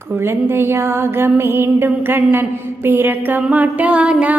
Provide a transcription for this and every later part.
குழந்தையாக மீண்டும் கண்ணன் பிறக்க மாட்டானா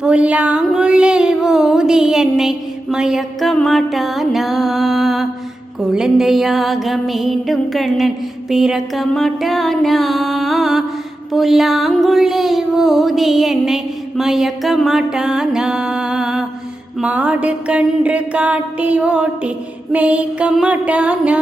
புல்லாங்குழல் ஊதி என்னை மயக்க மாட்டானா குழந்தையாக மீண்டும் கண்ணன் பிறக்க மாட்டானா புல்லாங்குழல் ஊதி என்னை மயக்க மாட்டானா மாடு கன்று காட்டில் ஓட்டி மேய்க்க மாட்டானா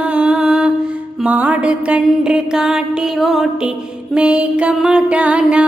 மாடு கன்று காட்டில் ஓட்டி மேய்க்க மாட்டானா?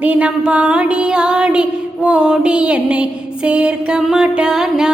தினம் பாடி ஆடி ஓடி என்னை சேர்க்க மாட்டானா?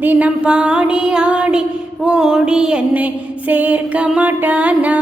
தினம் பாடி ஆடி ஓடி என்னை சேர்க்க மாட்டானா?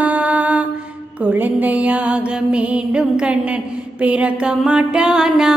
குழந்தையாக மீண்டும் கண்ணன் பிறக்க மாட்டானா?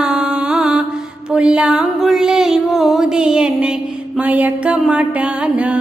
புல்லாங்குள்ளில் ஓதி என்னை மயக்க மாட்டானா?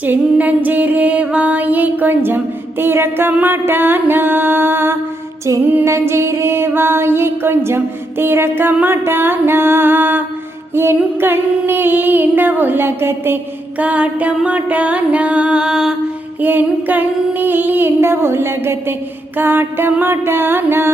சின்னஞ்சிறு வாயை கொஞ்சம் திறக்க மாட்டானா? சின்னஞ்சிறு வாயை கொஞ்சம் திறக்க மாட்டானா? என் கண்ணில் இந்த உலகத்தை காட்ட மாட்டானா? என் கண்ணில் இந்த உலகத்தை காட்ட மாட்டானா?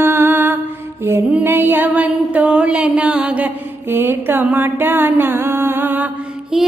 என்னை அவன் தோழனாக ஏற்க மாட்டானா?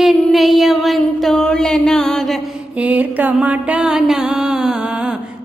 என்னை அவன் தோழனாக ஏற்க மாட்டானா?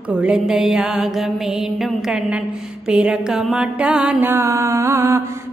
குழந்தையாக மீண்டும் கண்ணன் பிறக்க மாட்டானா?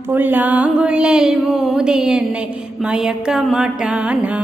புல்லாங்குழல் மூதி என்னை மயக்க மாட்டானா?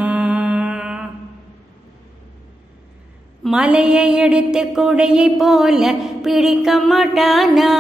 மலையை எடுத்து குடையை போல பிடிக்க மாட்டானா?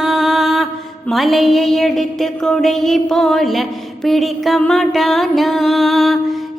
மலையை எடுத்து குடையை போல பிடிக்க மாட்டானா?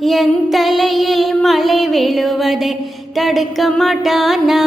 என் தலையில் மழை விழுவதை தடுக்க மாட்டானா?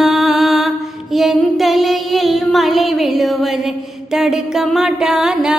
என் தலையில் மழை விழுவதை தடுக்க மாட்டானா?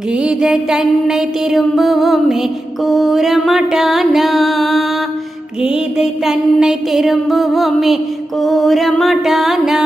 கீத தன்னை திரும்பவுமே கூற மாட்டானா? கீதை தன்னை திரும்பவுமே கூற மாட்டானா?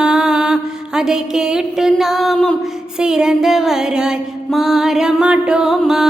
அதை கேட்டு நாமும் சிறந்தவராய் மாற மாட்டோமா?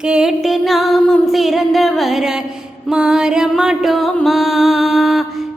கேட்டு நாமும் சிறந்தவராய் மாற மாட்டோமா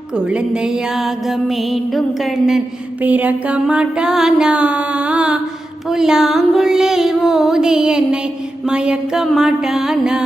குழந்தையாக மீண்டும் கண்ணன் பிறக்க மாட்டானா புல்லாங்குள்ளில் மோதி என்னை மயக்க மாட்டானா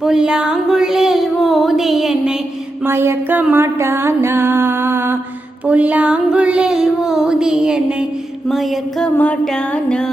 புல்லாங்குள்ளில் மோதி என்னை மயக்க மாட்டானா புல்லாங்குள்ளில் மோதி என்னை மயக்க மாட்டானா